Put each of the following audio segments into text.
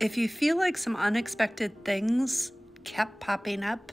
if you feel like some unexpected things kept popping up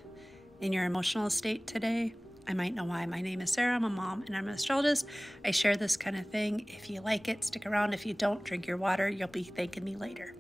in your emotional state today, I might know why. My name is Sarah. I'm a mom and I'm an astrologist. I share this kind of thing. If you like it, stick around. If you don't, drink your water. You'll be thanking me later.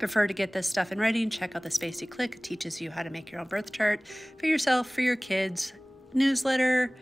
Prefer to get this stuff in writing? Check out the Spacey Click. It teaches you how to make your own birth chart for yourself, for your kids. Newsletter.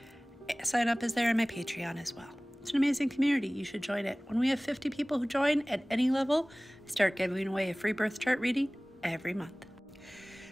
Sign up is there in my Patreon as well. It's an amazing community. You should join it. When we have 50 people who join at any level, start giving away a free birth chart reading every month.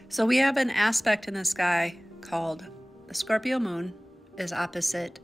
So we have an aspect in the sky called the Scorpio moon is opposite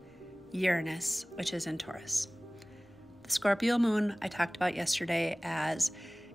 Uranus, which is in Taurus. The Scorpio moon I talked about yesterday as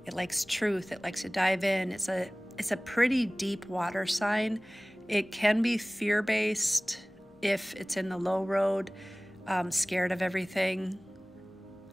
it likes truth, it likes to dive in. It's a it's a pretty deep water sign. It can be fear-based if it's in the low road um, scared of everything.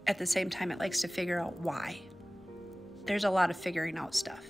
At the same time, it likes to figure out why. There's a lot of figuring out stuff.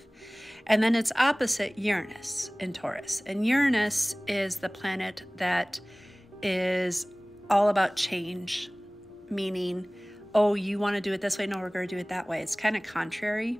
And then it's opposite Uranus in Taurus. And Uranus is the planet that is all about change, meaning, oh, you want to do it this way? No, we're going to do it that way. It's kind of contrary.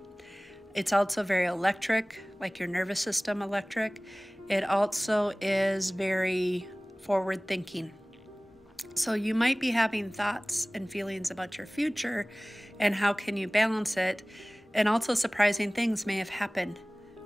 It's also very electric, like your nervous system electric. It also is very forward thinking. So you might be having thoughts and feelings about your future and how can you balance it. And also surprising things may have happened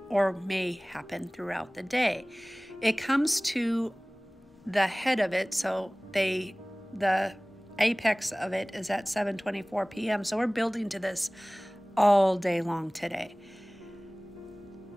or may happen throughout the day. It comes to the head of it, so they the apex of it is at 7:24 p.m. So we're building to this all day long today.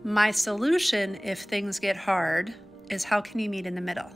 My solution if things get hard is how can you meet in the middle?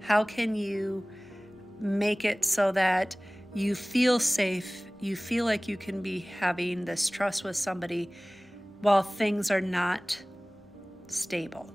How can you make it so that you feel safe, you feel like you can be having this trust with somebody while things are not stable?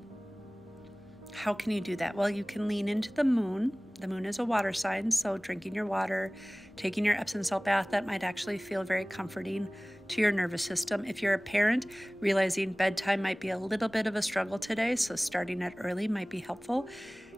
How can you do that? Well, you can lean into the moon. The moon is a water sign, so drinking your water, taking your Epsom salt bath, that might actually feel very comforting to your nervous system. If you're a parent, realizing bedtime might be a little bit of a struggle today, so starting it early might be helpful.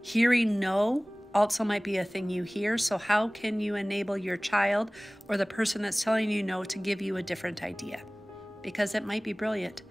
Hearing no also might be a thing you hear. So, how can you enable your child or the person that's telling you no to give you a different idea? Because it might be brilliant.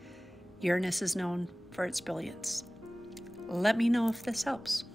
Uranus is known for its brilliance. Let me know if this helps.